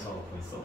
벌써 벌써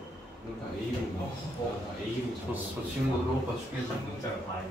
나 A로 어. 나 A로 저, 저 친구도 배고파 죽겠는데 문자가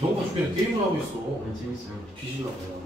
너가 죽겠네 게임을 하고 있어 너무 재밌어요 뒤지려고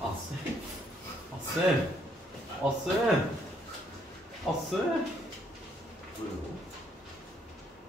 아 쌤. 아 쌤. 아 쌤. 아 쌤. 왜요?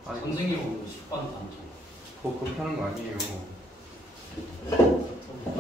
아니 선생님 오늘 10반 단톡 그거 그렇게 하는 거 아니에요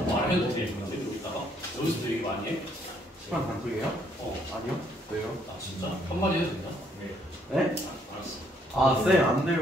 말해도 돼 근데 여기다가 여기서 되게 많이 해? 시간 단톡이에요? 어. 아니요 왜요? 아 진짜? 한마디 해도 되나? 네 네? 아, 알았어 아쌤안 돼요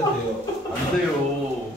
돼요 안 돼요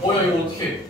뭐야 이거 어떻게 해?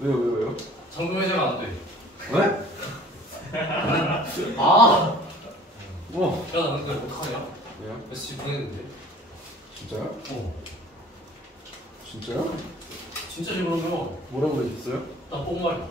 왜요 왜요 왜요? 잠금 해제가 안 돼. 왜? 아! 뭐? 야, 나 근데 어떡하냐? 왜요? 메시지 보냈는데. 진짜요? 어. 진짜요? 진짜 집어넣으면 뭐라고 그러셨어요? 나 뽕말이야.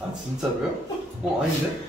아 진짜로요? 어 아닌데?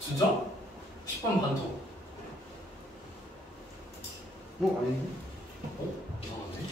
진짜? 10번 반토. 어 아닌데? 어? 이상한데?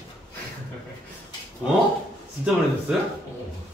어? 진짜 보내셨어요? 어.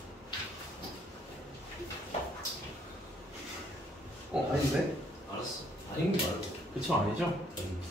어 아닌데? 알았어. 아닌 게 말고. 그쵸 아니죠?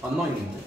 안 나와 있는데?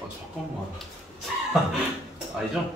아 잠깐만 아니죠?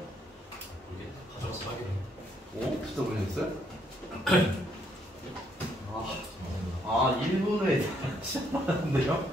모르겠다. 가져가서 확인해. 어? 진짜 보내셨어요? 아, 아 1분에 시작하는데요?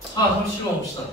자, 37번 봅시다.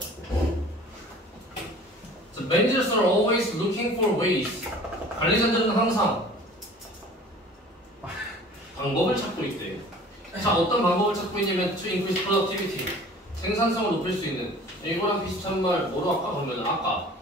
The managers are always looking for ways. 관리자들은 항상 방법을 찾고 있대. 자, 어떤 방법을 찾고 있냐면 to increase productivity. 생산성을 높일 수 있는 이거랑 비슷한 말 뭐로 할까 그러면 아까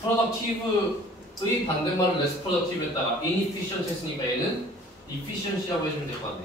productive 의 반대말을 less productive 했다가 inefficient 했으니까 얘는 efficiency라고 해주면 될 것 같네.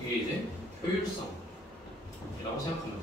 이게 이제 효율성이라고 생각하면 돼요.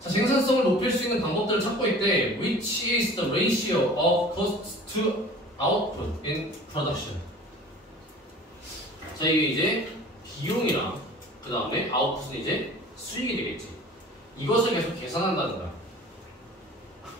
자, 생산성을 높일 수 있는 방법들을 찾고 있대. Which is the ratio of cost to output in production? 자, 이게 이제 비용이랑 그 다음에 아웃풋은 이제 수익이 되겠지. 이것을 계속 계산한다는 거야.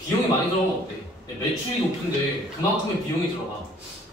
비용이 많이 들어가면 어때? 매출이 높은데 그만큼의 비용이 들어가.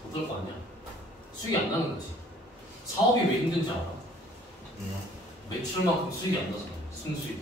어떨 거 아니야? 수익이 안 나는 거지. 사업이 왜 힘든지 알아? 매출만큼 수익이 안 나잖아. 순수익이.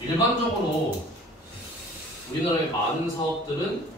일반적으로 우리나라의 많은 사업들은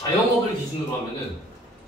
자영업을 기준으로 하면은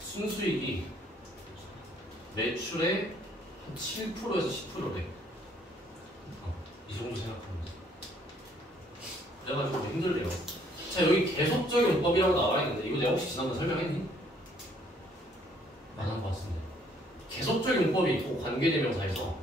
순수익이 매출의 한 7%에서 10%래. 어, 이 정도 생각하면 돼. 그래가지고 힘들대요. 자 여기 계속적인 문법이라고 나와 있는데 이거 내가 혹시 지난번 설명했니? 안한 것 같은데. 계속적인 문법이 있고 관계대명사에서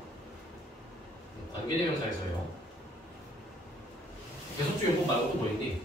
관계대명사에서요. 계속적인 문법 말고 또 뭐 있니?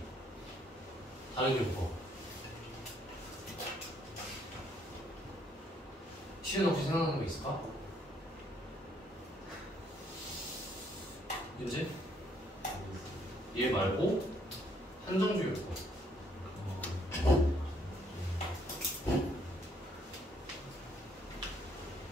다른 문법. 시은 혹시 생각나는 거 있을까? 문제? 얘 말고 한정주 요법.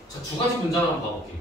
자, 두 가지 문장을 한번 봐볼게.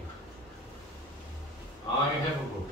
I have a book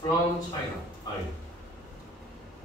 from China. I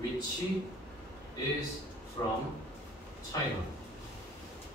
which is from China.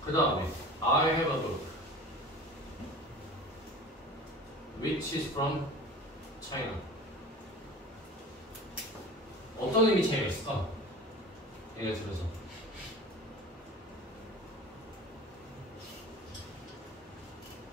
그 다음에 I have a book which is from China. 어떤 의미 차이가 있을까? 얘네 들어서.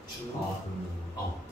주. 아 그... 어.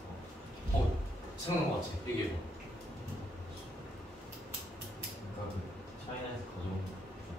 어. 생각난 것 같아. 얘기해봐. 그러니까 그 차이나에서 가져온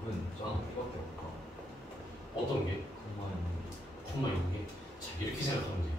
북은 저는 이밖에 없고 어떤 게? 콤마 있는 콤마 있는 게. 자, 이렇게 생각하면 돼요.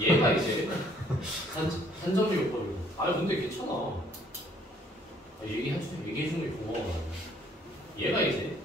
얘가 이제 한, 한정적 요법이고. 아, 근데 괜찮아. 아, 얘기해주세요. 얘기해주는 게 고마워. 얘가 이제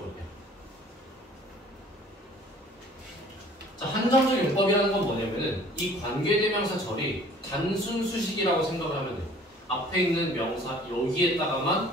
요법이야. 자, 한정적 용법이라는 건 뭐냐면은 이 관계대명사 절이 단순 수식이라고 생각을 하면 돼. 앞에 있는 명사 여기에다가만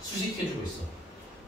수식해주고 있어.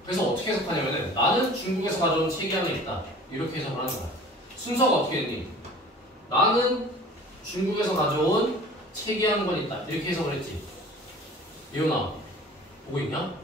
그래서 어떻게 해석하냐면은 나는 중국에서 가져온 책이 하나 있다. 이렇게 해석을 하는 거야. 순서가 어떻게 되니? 나는 중국에서 가져온 책이 하는 건 있다. 이렇게 해석을 했지. 이현아, 보고 있냐?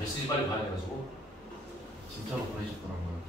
네. 메시지 빨리 봐야 돼가지고 진짜로 보내셨더라고요.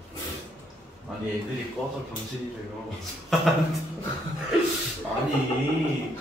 아니 애들이 꺼져 병실이래요. 아니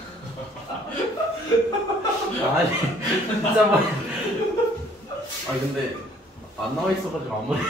아니 진짜 말. 아니 근데 안 나와 있어가지고 아무리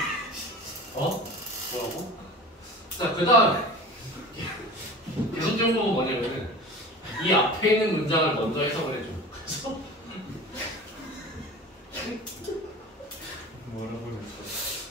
어? 뭐라고? 자, 그 다음 계속 정보가 뭐냐면은 이 앞에 있는 문장을 먼저 해석을 해줘. 그래서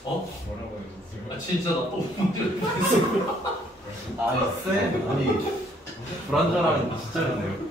어? 어? 뭐라고 했었어요? 아 진짜 나또 문제를 했어. 아니 쌤 아니 불안전한 진짜였네요.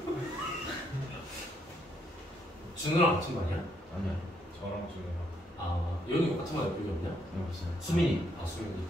준우랑 같은 거 아니야? 아니야 저랑 준이랑 아 여기 같은 거 여기 없냐? 여기 없어요. 수민이 아 수민이.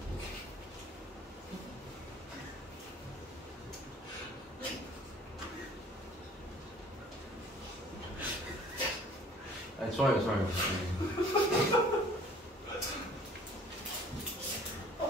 아니 좋아요 좋아요. 네.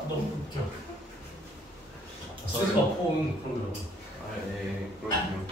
너무 웃겨. 쓰지 마폰 그러면 아예 그렇군요.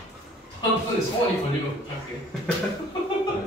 한 번에 성원이 걸리면 할게.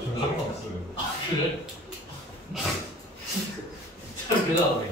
전 상관없어요 그래? 자, 그 다음에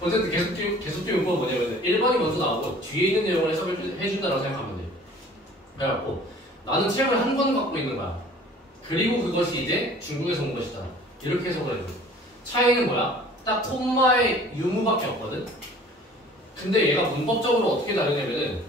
어쨌든 계속 띄우, 계속 띄운 건 뭐냐면 1번이 먼저 나오고 뒤에 있는 내용을 해석을 해준- 해준다고 생각하면 돼 그래갖고 나는 책을 한권 갖고 있는 거야 그리고 그것이 이제 중국에서 온 것이다 이렇게 해석을 해줘 차이는 뭐야? 딱 콤마의 유무밖에 없거든 근데 얘가 문법적으로 어떻게 다르냐면은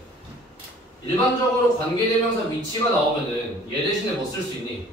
일반적으로 관계대명사 위치가 나오면은 얘 대신에 뭐 쓸 수 있니?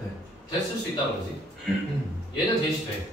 네. 됐을 수 있다는 거지. 얘는 대시 돼.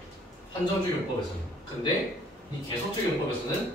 한정적 용법에서는. 근데 이 계속적 용법에서는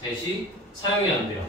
대시 사용이 안 돼요.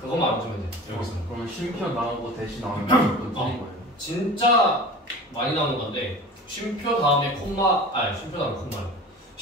그것만 알아주면 돼. 여기서는. 그럼 쉼표 나오고 대신 나오면 무조건 틀린 거예요. 진짜 많이 나오는 건데 쉼표 다음에 콤마 아니 쉼표 다음에 콤마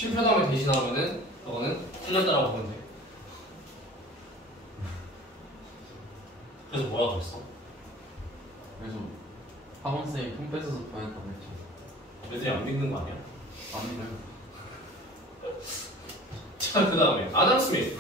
다음에 대시 나오면은 그거는 틀렸다라고 보면 돼. 그래서 뭐라고 그랬어? 그래서 학원 쌤이 폰 뺏어서 보냈다고 했죠. 애들이 안 믿는 거 아니야? 안 믿어요. 자, 그 다음에 아담 스미스.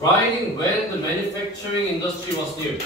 Writing when the manufacturing industry was new.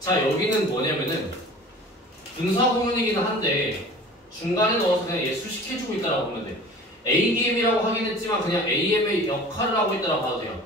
자, 여기는 뭐냐면은 분사 구문이긴 한데 중간에 넣어서 그냥 얘 수식해주고 있다라고 보면 돼. ADM이라고 하긴 했지만 그냥 AM의 역할을 하고 있다라고 봐도 돼요.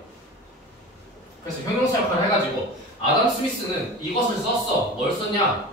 그래서 형용사 역할을 해가지고 아담 스미스는 이것을 썼어. 뭘 썼냐?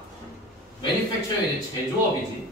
manufacturing 이제 제조업이지.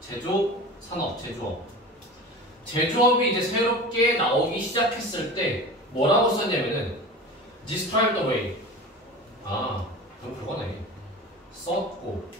제조 산업 제조업. 제조업이 이제 새롭게 나오기 시작했을 때 뭐라고 썼냐면은 describe the way 아 그럼 그거네 썼고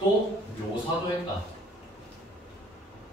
또 묘사도 했다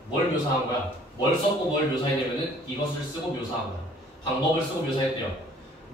뭘 묘사한 거야? 뭘 썼고 뭘 묘사했냐면은 이것을 쓰고 묘사한 거야. 방법을 쓰고 묘사했대요.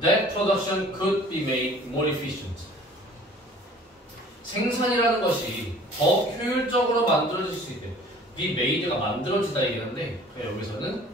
That production could be made more efficient. 생산이라는 것이 더 효율적으로 만들어질 수 있대. be made가 만들어지다 얘기하는데 그냥 여기서는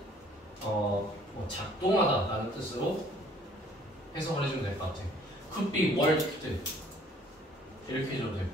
어, 뭐 작동하다 라는 뜻으로 해석을 해주면 될 것 같아. could be worked. 이렇게 해줘도 되고.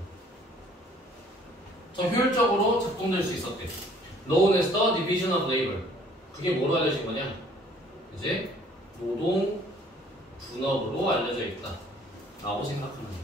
더 효율적으로 작동될 수 있었대. Known as the division of labor 그게 뭐로 알려진 거냐? 이제 노동 분업으로 알려져 있다. 라고 생각하면 돼.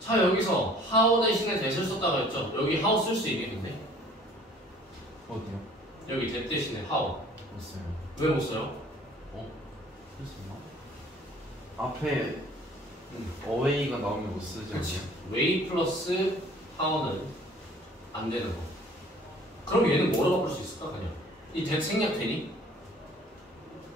자 여기서 how 대신에 that을 썼다고 했죠. 여기 how 쓸 수 있겠는데? 어디요? 여기 that 대신에 how 없어요. 왜 못 써요? 쓸수 있나? 앞에 어웨이가 나오면 못 쓰지 않나요? way 플러스 how는 안 되는 거. 그럼 얘는 뭐로 바꿀 수 있을까 그냥? 이 that 생략되니?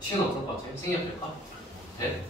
티는 어떨 것 같아? 생략될까? that?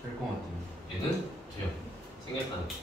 될것 같아요. 얘는 돼요. 생략하는 거.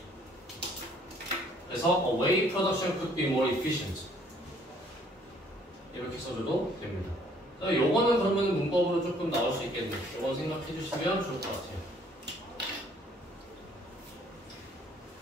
그래서 a way production could be more efficient. 이렇게 써줘도 됩니다. 자, 요거는 그러면 문법으로 조금 나올 수 있겠네요. 요거 생각해 주시면 좋을 것 같아요.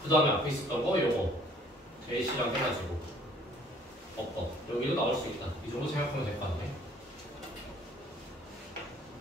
그 다음에 앞에 있었던 거 요거 대시랑 해가지고 어법 여기도 나올 수 있다. 이 정도 생각하면 될 것 같네.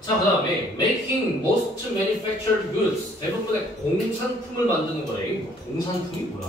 자, 그 다음에 making most manufactured goods 대부분의 공산품을 만드는 거래. 뭐 공산품이 뭐야?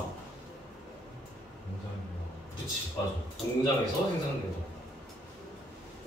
공장이요 그치, 맞아. 공장에서 생산된 거.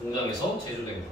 공장에서 제조된 거.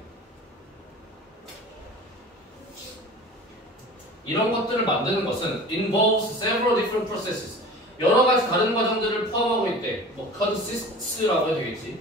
이런 것들을 만드는 것은 involves several different processes. 여러 가지 다른 과정들을 포함하고 있대. 뭐 consists라고 해도 되겠지.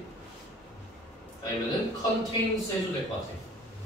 아니면은 contains 해도 될 것 같아.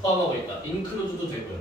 포함하고 있다. include도 되고요.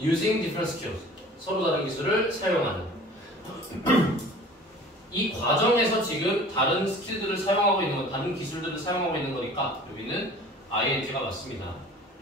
using different skills. 서로 다른 기술을 사용하는. 이 과정에서 지금 다른 스킬들을 사용하고 있는 건 다른 기술들을 사용하고 있는 거니까 여기는 ing가 맞습니다.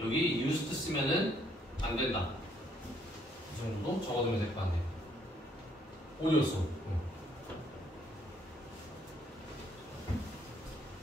여기 used 쓰면은 안 된다. 이 정도도 적어두면 될 것 같네요. 어디였어? 어.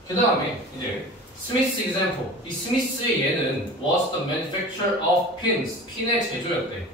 그 다음에 이제 스미스 example. 이 스미스의 얘는 was the manufacturer of pins. 핀의 제조였대.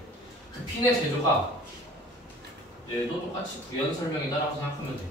그 핀의 제조가 얘도 똑같이 부연 설명이다라고 생각하면 돼.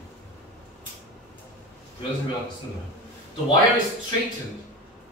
부연 설명을 쓰는 거야. The wire is straightened.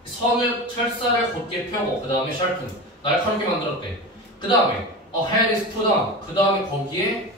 선을 철사를 곧게 펴고 그 다음에 sharpened. 날카롭게 만들었대. 그 다음에 is put on. 그 다음에 거기에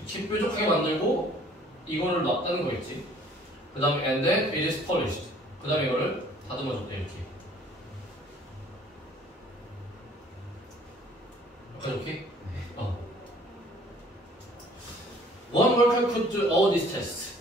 이렇게 뾰족하게 만들고 이거를 놨다는 거겠지. 그 다음에 and then it is polished. 그 다음에 이거를 다듬어줬대 이렇게. 약간 이렇게? 어. One worker could do all these tests.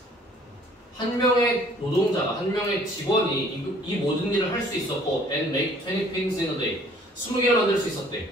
한 명의 노동자가, 한 명의 직원이 이, 이 모든 일을 할 수 있었고 and make 20 pins in a day. 20개를 만들 수 있었대.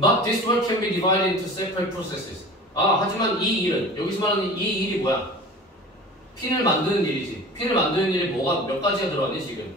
But this work can be divided into separate processes. 아, 하지만 이 일은, 여기서 말하는 이 일이 뭐야? 핀을 만드는 일이지. 핀을 만드는 일이 뭐가 몇 가지가 들어가니 지금?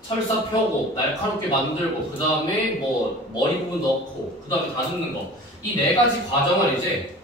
철사 펴고 날카롭게 만들고 그 다음에 뭐 머리 부분 넣고 그 다음에 다듬는 거. 이 네 가지 과정을 이제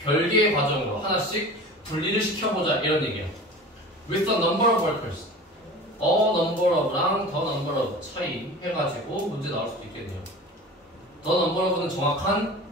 별개의 과정으로 하나씩 분리를 시켜보자 이런 얘기야. With the number of workers. A number of랑 the number of 차이 해가지고 문제 나올 수도 있겠네요. the number of는 정확한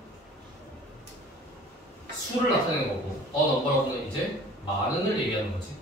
수를 나타내는 거고 a number of는 이제 많은을 얘기하는 거지.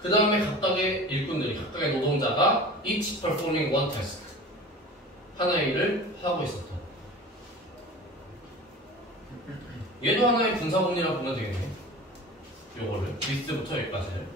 그 다음에 각각의 일꾼들이 각각의 노동자가 each performing one task 하나의 일을 하고 있었다. 얘도 하나의 분사공이라고 보면 되겠네. 요거를 리스트부터 여기까지를.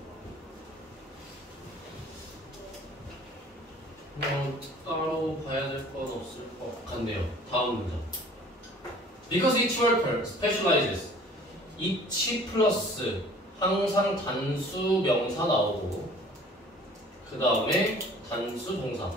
뭐 따로 봐야 될 건 없을 것 같네요. 다음 문장. Because each worker specializes. each 플러스 항상 단수 명사 나오고 그 다음에 단수 동사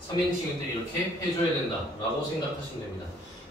3인칭인데 이렇게 해줘야 된다 라고 생각하시면 됩니다.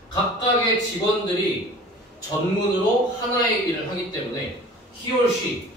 각각의 직원들이 전문으로 하나의 일을 하기 때문에 he or she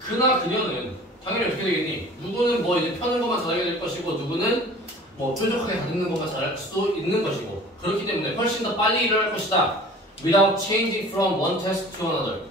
그나 그녀는 당연히 어떻게 되겠니? 누구는 뭐 이제 펴는 것만 잘하게 될 것이고 누구는 뭐 뾰족하게 다듬는 것만 잘할 수도 있는 것이고 그렇기 때문에 훨씬 더 빨리 일을 할 것이다. without changing from one task to another.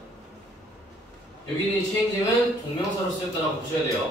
여기는 이 changing은 동명사로 쓰였다라고 보셔야 돼요.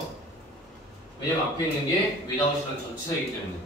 왜냐면 앞에 있는 게 without이라는 전치사이기 때문에.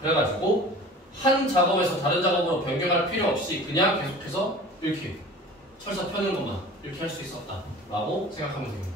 그래가지고 한 작업에서 다른 작업으로 변경할 필요 없이 그냥 계속해서 이렇게 철사 펴는 것만 이렇게 할 수 있었다 라고 생각하면 됩니다.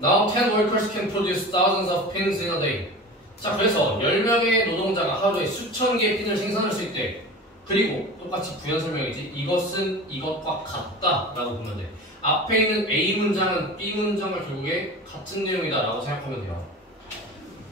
Now 10 workers can produce thousands of pins in a day. 자, 그래서 10명의 노동자가 하루에 수천 개의 핀을 생산할 수 있대. 그리고 똑같이 부연 설명이지. 이것은 이것과 같다 라고 보면 돼. 앞에 있는 A 문장은 B 문장과 결국에 같은 내용이다 라고 생각하면 돼요.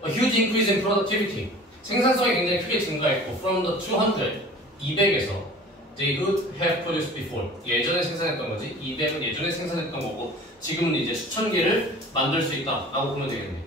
A huge increase in productivity. 생산성이 굉장히 크게 증가했고 from the 200, 200에서 they would have produced before. 예전에 생산했던 거지. 200은 예전에 생산했던 거고 지금은 이제 수천 개를 만들 수 있다라고 보면 되겠네.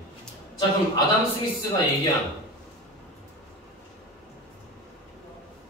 자, 그럼 아담 스미스가 얘기한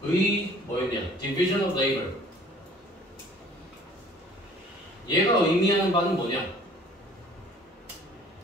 의 뭐였냐? division of labor. 얘가 의미하는 바는 뭐냐?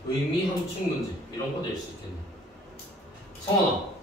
의미 함축 문제 이런 거 낼 수 있겠네. 성원아,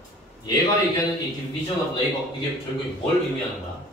얘가 얘기하는 이 division of labor 이게 결국에 뭘 의미하는 거야?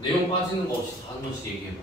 내용 빠지는 거 없이 다한 번씩 얘기해봐.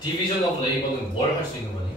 division of labor는 뭘 할 수 있는 거니?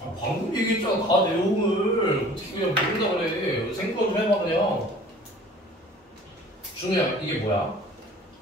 아, 방금 얘기했잖아 다 내용을 어떻게 그냥 모른다 그래 생각을 좀 해봐 그냥 준우야 이게 뭐야?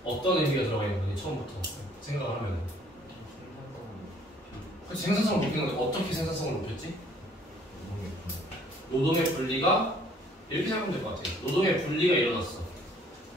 어떤 의미가 들어가 있는 거니 처음부터 생각을 하면 그 생산성을 높이는 건데 어떻게 생산성을 높였지? 노동의 분리가 이렇게 생각하면 될 것 같아요. 노동의 분리가 일어났어.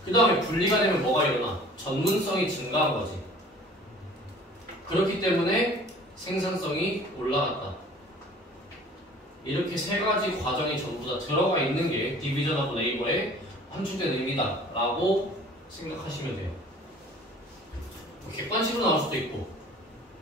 그 다음에 분리가 되면 뭐가 일어나? 전문성이 증가한 거지. 그렇기 때문에 생산성이 올라갔다. 이렇게 세 가지 과정이 전부 다 들어가 있는 게 division of labor의 함축된 의미다 라고 생각하시면 돼요. 뭐 객관식으로 나올 수도 있고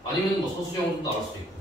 아니면 뭐 서술형으로 나올 수도 있고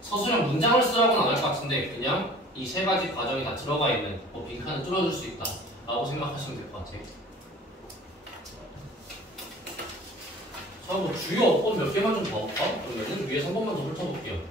서술형 문장을 쓰라고는 안 할 것 같은데 그냥 이 세 가지 과정이 다 들어가 있는 뭐 빈칸을 뚫어줄 수 있다 라고 생각하시면 될 것 같아요. 자, 뭐 주요 어법 몇 개만 좀 봐볼까? 그러면은 위에서 한 번만 더 훑어볼게요.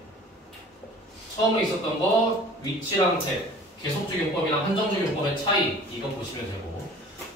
처음에 있었던 거 위치랑 탭, 계속적용법이랑 한정적용법의 차이 이거 보시면 되고.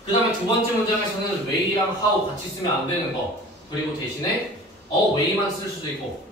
그 다음에 두 번째 문장에서는 way랑 how 같이 쓰면 안 되는 거 그리고 대신에 a way만 쓸 수도 있고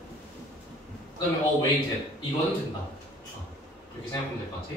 그 다음에 a way that 이거는 된다. 자, 이렇게 생각하면 될 것 같아.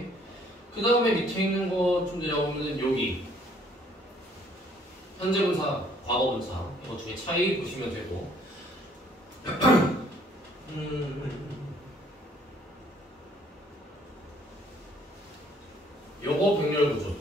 그 다음에 밑에 있는 거 좀 내려오면 여기. 현재 분사, 과거 분사 이거 두 개 차이 보시면 되고. 음, 요거 병렬 구조.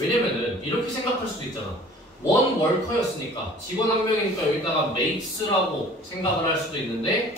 왜냐면은 이렇게 생각할 수도 있잖아. 원 월커였으니까 직원 한 명이니까 여기다가 makes라고 생각을 할 수도 있는데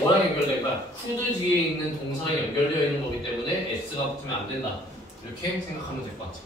뭐랑 연결된 거야? could 뒤에 있는 동사랑 연결되어 있는 거기 때문에 s가 붙으면 안 된다. 이렇게 생각하면 될 것 같아.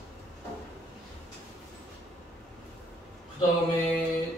그 다음에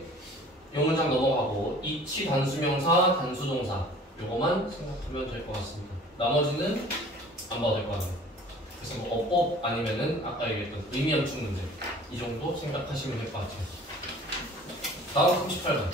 영문장 넘어가고 이치 단수명사 단수동사. 요거만 생각하면 될 것 같습니다. 나머지는 안될것 같아요. 그래서 뭐 어법 아니면은 아까 얘기했던 의미 연축 문제. 이 정도 생각하시면 될 것 같아요. 다음 38번.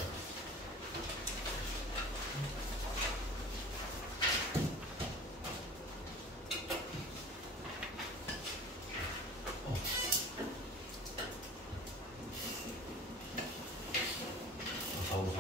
다음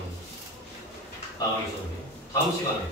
다음 있었네. 다음 시간에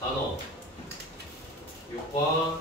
단어 6과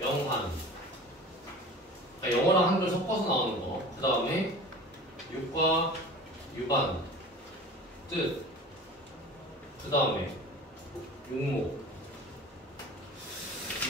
영한 아, 영어랑 한글 섞어서 나오는 거. 그 다음에 6과 유반 뜻. 그 다음에 육모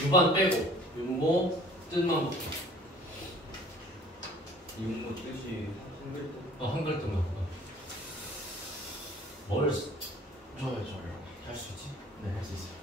유반 빼고 육모 뜻만 붙여. 육모 뜻이 한글 뜻 어, 한글 뜻만 붙여. 뭘 저요 저요 할 수 있지? 네 할 수 있어요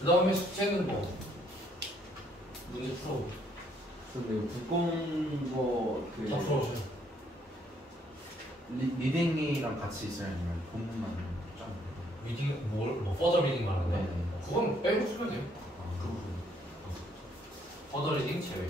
그 다음에 숙제는 뭐 문제 풀어 근데 이거 두꺼운 거그 다 풀어줘요 reading이랑 같이 있어요 아니면 본문만 쫙 reading 뭘, 뭐 further reading 말하는데 네. 그건 빼고 풀면 돼요. 아, 그 부분. further reading 제외.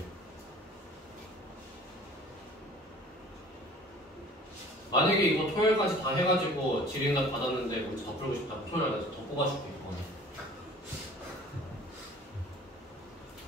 만약에 이거 토요일까지 다 해가지고 질의응답 받았는데 문제 더 풀고 싶다 토요일까지 더 뽑아줄게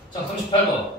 자 38번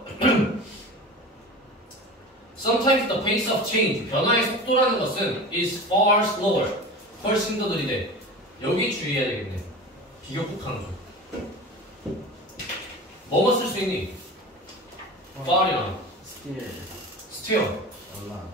Sometimes the pace of change 변화의 속도라는 것은 is far slower 훨씬 더 느리대 여기 주의해야 되겠네 비교급 강조 뭐뭐 쓸 수 있니? far이랑 still still a lot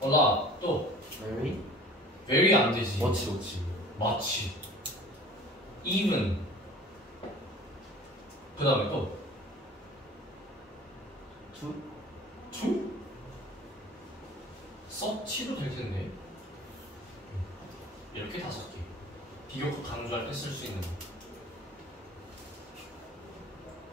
a lot 또 very very 안 되지 much much much even 그 다음에 또 to to 서치도 될 텐데 이렇게 다섯 개 비교급 강조할 때 쓸 수 있는 거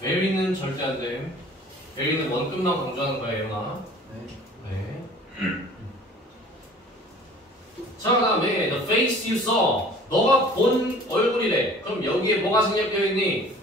very는 절대 안 돼 very는 원끝만 강조하는 거야 예은아 네 네. 자, 그 다음에 the face you saw. 너가 본 얼굴이래. 그럼 여기에 뭐가 생략되어 있니?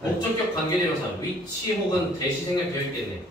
목적격 관계대명사 which 혹은 대시 생략되어 있겠네.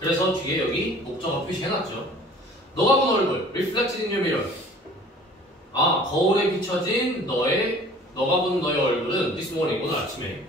그래서 뒤에 여기 목적어 표시해놨죠. 너가 본 얼굴 reflected in your mirror. 아, 거울에 비춰진 너의 너가 본 너의 얼굴은 this morning 오늘 아침에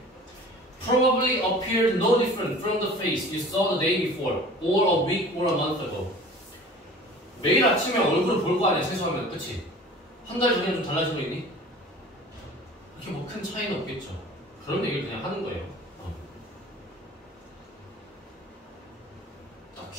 probably appeared no different from the face you saw the day before, or a week or a month ago. 매일 아침에 얼굴을 볼 거 아니야, 세수하면, 그치? 한 달 전에 좀 달라진 거 있니? 그렇게 뭐 큰 차이는 없겠죠. 그런 얘기를 그냥 하는 거예요.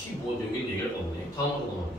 어. 딱히 뭐 여기 얘기할 거 없네. 다음으로 넘어가네.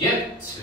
yet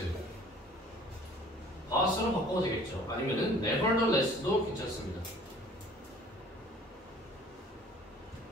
바스로 바꿔도 되겠죠. 아니면은 nevertheless도 괜찮습니다.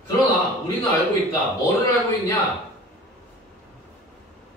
그러나 우리는 알고 있다. 뭐를 알고 있냐?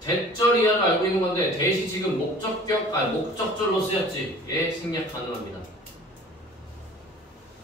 대절 이하를 알고 있는 건데 대시 지금 목적격, 아 목적절로 쓰였지. 예, 생략 가능합니다.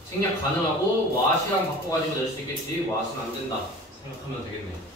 생략 가능하고 what이랑 바꿔가지고 낼 수 있겠지. what은 안 된다. 생각하면 되겠네요.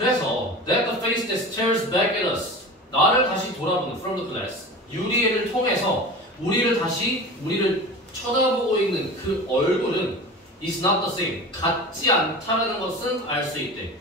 그래서 that the face that stares back at us 나를 다시 돌아보는 from the glass 유리를 통해서 우리를 다시 우리를 쳐다보고 있는 그 얼굴은 is not the same 같지 않다라는 것은 알 수 있대.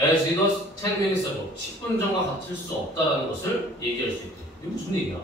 as it was 10 minutes ago 10분 전과 같을 수 없다라는 것을 얘기할 수 있대. 이게 무슨 얘기야?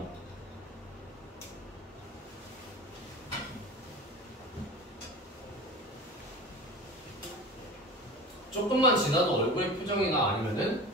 조금만 지나도 얼굴의 표정이나 아니면은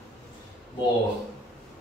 뭐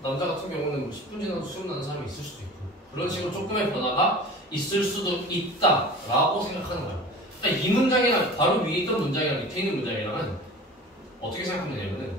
남자 같은 경우는 뭐 10분 지나도 수염 나는 사람이 있을 수도 있고 그런 식으로 조금의 변화가 있을 수도 있다라고 생각하는 거예요. 그러니까 이 문장이랑 바로 위에 있던 문장이랑 밑에 있는 문장이랑은 어떻게 생각하면 되냐면은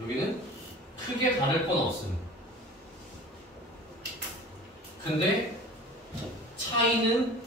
여기는 크게 다를 건 없음. 근데 차이는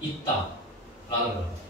있다라는 거예요.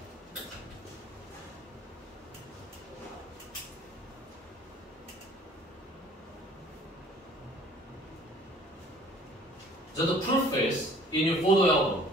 The is in your photo album.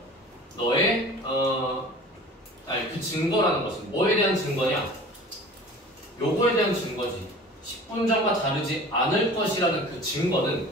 너의 어 아니 그 증거라는 것은 뭐에 대한 증거냐? 요거에 대한 증거지. 10분 전과 다르지 않을 것이라는 그 증거는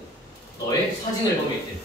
너의 사진 앨범에 있대.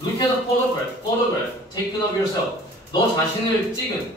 Look at the photograph, photograph taken of yourself. 너 자신을 찍은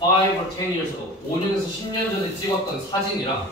5 or 10 years ago, 5년에서 10년 전에 찍었던 사진이랑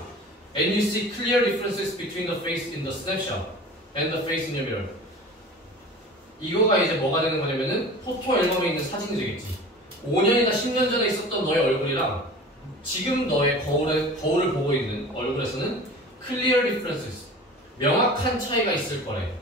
and you see clear differences between the face in the snapshot and the face in your mirror. 이거가 이제 뭐가 되는 거냐면은 포토 앨범에 있는 사진이 되겠지. 5년이나 10년 전에 있었던 너의 얼굴이랑 지금 너의 거울에, 거울을 보고 있는 얼굴에서는 clear differences 명확한 차이가 있을 거래.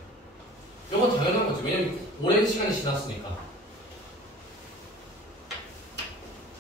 이건 당연한 거지. 왜냐면 오랜 시간이 지났으니까.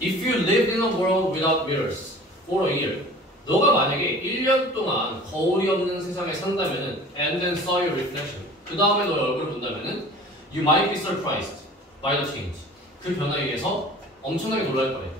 If you lived in a world without mirrors for a year, 너가 만약에 1년 동안 거울이 없는 세상에 산다면은 and then saw your reflection, 그 다음에 너의 얼굴을 본다면은 you might be surprised by the change. 그 변화에 의해서 엄청나게 놀랄 거래.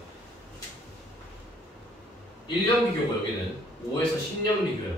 1년 비교고 여기는 5에서 10년 비교야.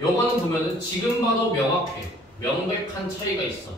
요거는 보면은 지금 봐도 명확해. 명백한 차이가 있어. 야,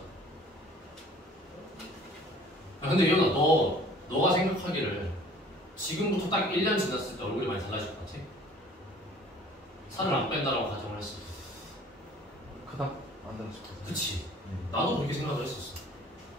근데 이현아 너 너가 생각하기를 지금부터 딱 1년 지났을 때 얼굴이 많이 달라질 것 같아? 살을 안 뺀다라고 가정을 때. 그닥. 그치. 나도 그렇게 생각을 했었어.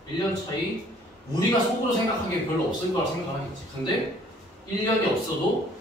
1년 차이 우리가 속으로 생각하기에 별로 없을 거라 생각을 하겠지. 근데 1년이 없어도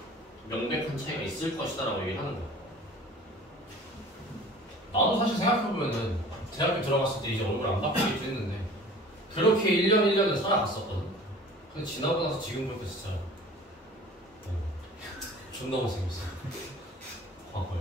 명백한 차이가 있을 것이다 라고 얘기를 하는 거야. 나도 사실 생각해보면은 대학교 들어갔을 때 이제 얼굴 안 바뀌기도 했는데 그렇게 1년 1년을 살아갔었거든. 근데 지나고 나서 지금 보니까 진짜 어, 존나 못생겼어. 과거에.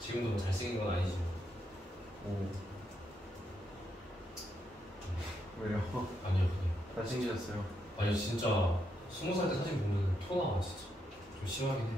지금도 뭐 잘생긴 건 아니지만. 오. 왜요? 아니요 그냥. 잘생기셨어요. 아니 진짜 스무 살 때 사진 보면 토 나와 진짜 좀 심하긴 해.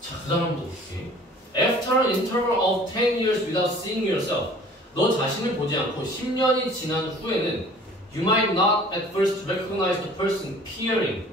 자 그 다음부터 볼게. After an interval of 10 years without seeing yourself, 너 자신을 보지 않고 10년이 지난 후에는 you might not at first recognize the person peering.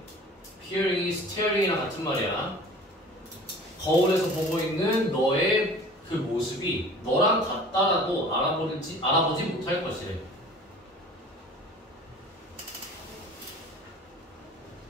peering이 staring이랑 같은 말이야. 거울에서 보고 있는 너의 그 모습이 너랑 같다라고 알아보지 알아보지 못할 것이래.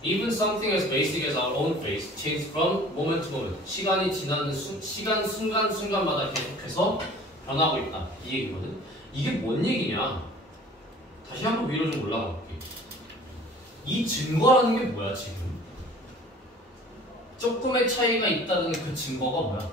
Even something as basic as our own face changes from moment to moment. 시간이 지나는 순, 시간 순간 순간마다 계속해서 변하고 있다. 이 얘기거든. 이게 뭔 얘기냐? 다시 한번 위로 좀 올라가 볼게. 이 증거라는 게 뭐야 지금? 조금의 차이가 있다는 그 증거가 뭐야?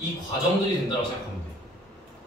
이 과정들이 된다고 생각하면 돼.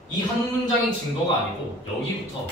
이 한 문장이 증거가 아니고 여기부터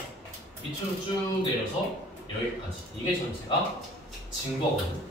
밑으로 쭉 내려서 여기까지 이게 전체가 증거거든.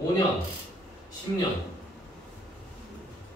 5년, 10년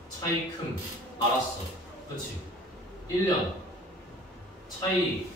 차이 큼 알았어 그치 1년 차이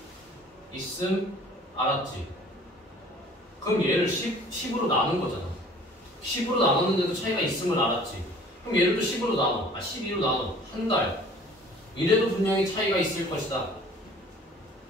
있음 알았지? 그럼 얘를 10, 10으로 나눈 거잖아. 10으로 나눴는데도 차이가 있음을 알았지? 그럼 얘를 또 10으로 나눠. 아 12로 나눠. 한 달. 이래도 분명히 차이가 있을 것이다.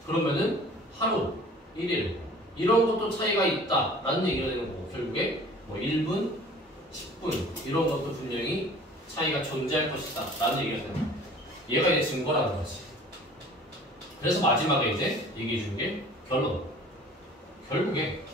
그러면은 하루 1일 이런 것도 차이가 있다 라는 얘기가 되는 거고 결국에 뭐 1분 10분 이런 것도 분명히 차이가 존재할 것이다 라는 얘기가 되는 거야. 얘가 이제 증거라는 거지. 그래서 마지막에 이제 얘기해 준 게 결론 결국에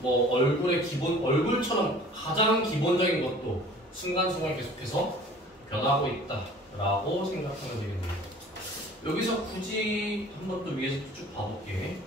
뭐 얼굴의 기본 얼굴처럼 가장 기본적인 것도 순간순간 계속해서 변하고 있다라고 생각하면 되겠네요. 여기서 굳이 한 번 또 위에서 쭉 봐볼게.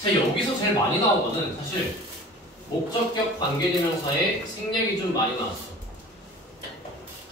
자 여기서 제일 많이 나온 거는 사실 목적격 관계대명사의 생략이 좀 많이 나왔어.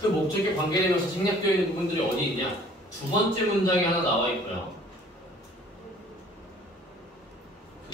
그 목적격 관계대명사 생략되어 있는 부분들이 어디 있냐? 두 번째 문장에 하나 나와 있고요.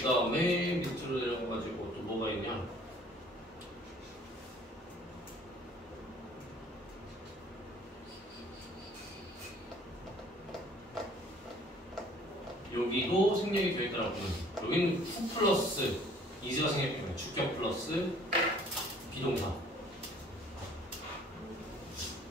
그 다음에 밑으로 내려가지고 또 뭐가 있냐? 여기도 생략이 되어 있더라고요. 여기는 who 플러스 is가 생략됩니다. 주격 플러스 비동사.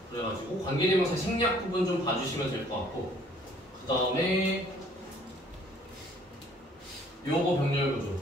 그래가지고 관계대명사 생략 부분 좀 봐주시면 될 것 같고 그 다음에 요거 병렬 구조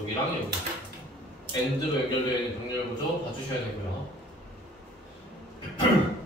여기랑 여기 and로 연결되어 있는 병렬 구조 봐주셔야 되고요.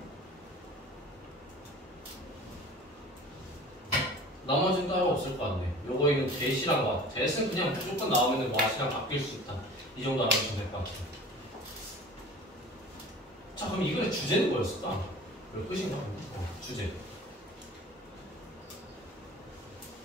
나머지는 따로 없을 것 같네. 요거 있는 대시랑 와. 대는 그냥 무조건 나오면 와시랑 바뀔 수 있다. 이 정도 알아두시면 될 것 같아요. 자 그럼 이거의 주제는 뭐였을까? 왜 끝인가? 어, 주제.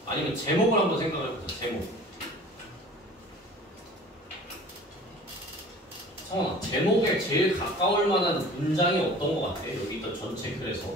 아니면 제목을 한번 생각해보자. 제목. 성원아, 제목에 제일 가까울 만한 문장이 어떤 것 같아? 여기 있던 전체 글에서.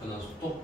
변화 속도?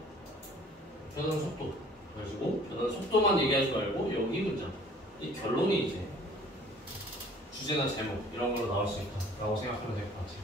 변화 속도. 가지고 변화 속도만 얘기하지 말고 여기 문장. 이 결론이 이제 주제나 제목 이런 걸로 나올 수 있다라고 생각하면 될 것 같아요.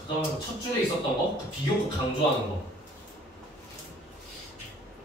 그 다음에 첫 줄에 있었던 거, 그 비교급 강조하는 거.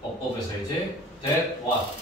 어법에서 이제 that, what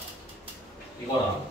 이거랑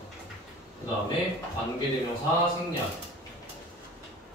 그 다음에 관계대명사 생략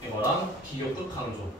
이거랑 비교급 강조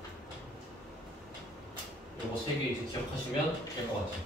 이거 세 개 이제 기억하시면 될 것 같아요.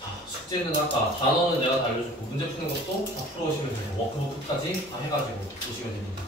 자, 숙제는 아까 단어는 내가 다 알려줬고 문제 푸는 것도 다 풀어오시면 돼요. 워크북까지 다 해가지고 보시면 됩니다.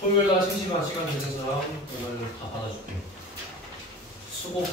토요일날 3시간 시간 되는 사람 오늘 다 받아줄게요. 수고.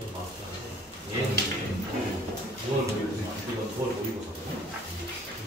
좀 막히는데 예. 그걸 그걸 모의고사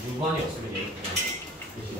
유관이 없으면 얘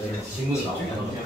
그냥 질문 나오면 그냥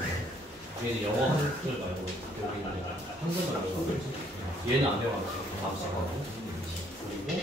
얘 이제 영어 한글 말고 여기 한글 말고 얘는 안 배워가지고 다음 시간하고 그리고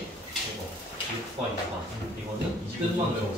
이거 6과 2과 이거는 뜻만 외우고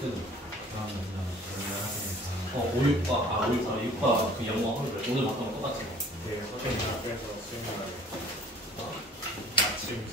뜻은. 어 5, 6과 아 5, 6과 6과 그 영어 한글 오늘 봤던 거 똑같은 거. 네, 선생님 앞에서 수행하는 아침